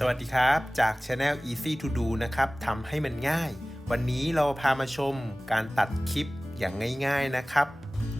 สวัสดีครับ จาก Channel Easy to Do นะครับทำให้มันง่าย วันนี้เราพามาชมการตัดคลิปอย่างง่ายๆนะครับ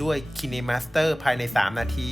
ด้วย KineMaster ภายใน 3 นาที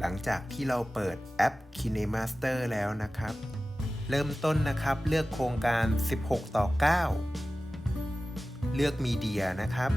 หลังจากที่เราเปิดแอป KineMaster แล้วนะครับ เริ่มต้นนะครับเลือกโครงการ 16 ต่อ 9 เลือกมีเดียนะครับ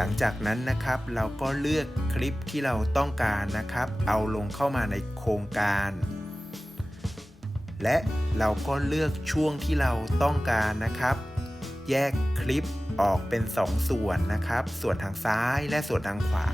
หลังจากนั้นนะครับเราก็เลือกคลิปที่เราต้องการนะครับ เอาลงเข้ามาในโครงการ และเราก็เลือกช่วงที่เราต้องการนะครับ แยกคลิปออกเป็น2ส่วนนะครับ ส่วนทางซ้ายและส่วนทางขวา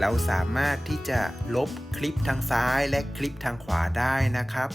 เราสามารถที่จะลบคลิปทางซ้ายและคลิปทางขวาได้นะครับ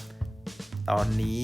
ตอนนี้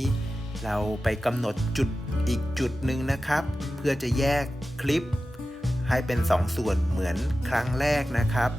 เราไปกำหนดจุดอีกจุดหนึ่งนะครับ เพื่อจะแยกคลิป ให้เป็น 2 ส่วนเหมือนครั้งแรกนะครับ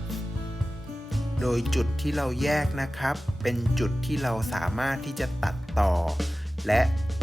โดยจุดที่เราแยกนะครับ เป็นจุดที่เราสามารถที่จะตัดต่อ และ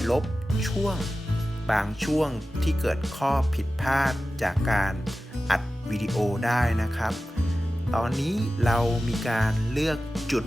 ลบช่วง บางช่วงที่เกิดข้อผิดพลาดจากการอัดวิดีโอได้นะครับ ตอนนี้เรามีการเลือกจุด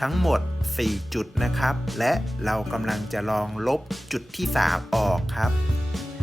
ทั้งหมด 4 จุดนะครับ และเรากำลังจะลองลบจุดที่ 3 ออกครับ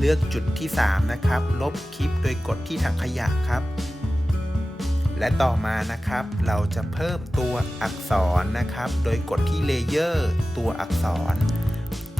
เลือกจุดที่ 3 นะครับ ลบคลิปโดยกดที่ถังขยะครับ และต่อมานะครับ เราจะเพิ่มตัวอักษรนะครับ โดยกดที่เลเยอร์ตัวอักษร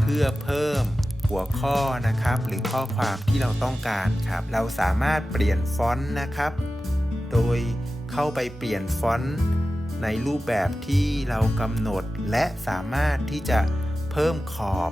เพื่อเพิ่มหัวข้อนะครับ หรือข้อความที่เราต้องการครับ เราสามารถเปลี่ยนฟอนต์นะครับ โดยเข้าไปเปลี่ยนฟอนต์ในรูปแบบที่เรากำหนดและสามารถที่จะเพิ่มขอบ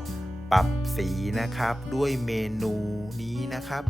ปรับสีนะครับด้วยเมนูนี้นะครับ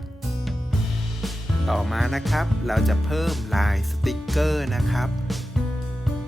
ต่อมานะครับเราจะเพิ่มลายสติกเกอร์นะครับ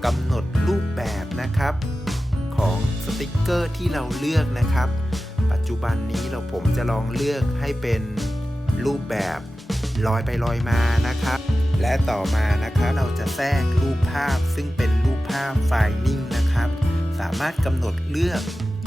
กำหนดรูปแบบนะครับของสติกเกอร์ที่เราเลือกนะครับ ปัจจุบันนี้เราผมจะลองเลือกให้เป็นรูปแบบลอยไปลอยมานะครับ และต่อมานะครับเราจะแทรกรูปภาพซึ่งเป็นรูปภาพไฟล์นิ่งนะครับ สามารถกำหนดเลือก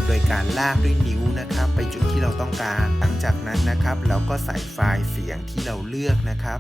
โดยการลากด้วยนิ้วนะครับ ไปจุดที่เราต้องการ หลังจากนั้นนะครับ เราก็ใส่ไฟล์เสียงที่เราเลือกนะครับ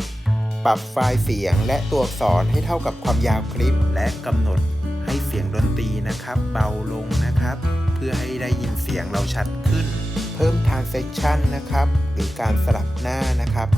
ปรับไฟล์เสียงและตัวอักษรให้เท่ากับความยาวคลิป และกำหนดให้เสียงดนตรีนะครับ เบาลงนะครับ เพื่อให้ได้ยินเสียงเราชัดขึ้น เพิ่ม transition นะครับ หรือการสลับหน้านะครับ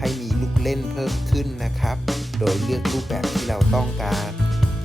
ให้มีลูกเล่นเพิ่มขึ้นนะครับ โดยเลือกรูปแบบที่เราต้องการ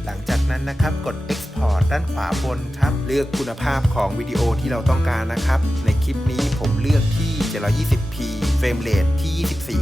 หลังจากนั้นนะครับกด export ด้านขวาบนครับ เลือกคุณภาพของวิดีโอที่เราต้องการนะครับ ในคลิปนี้ผมเลือกที่ 720p เฟรมเรทที่ 24